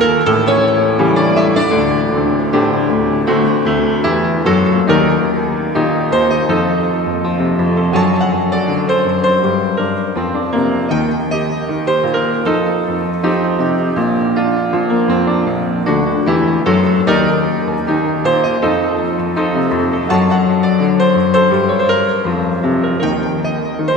Música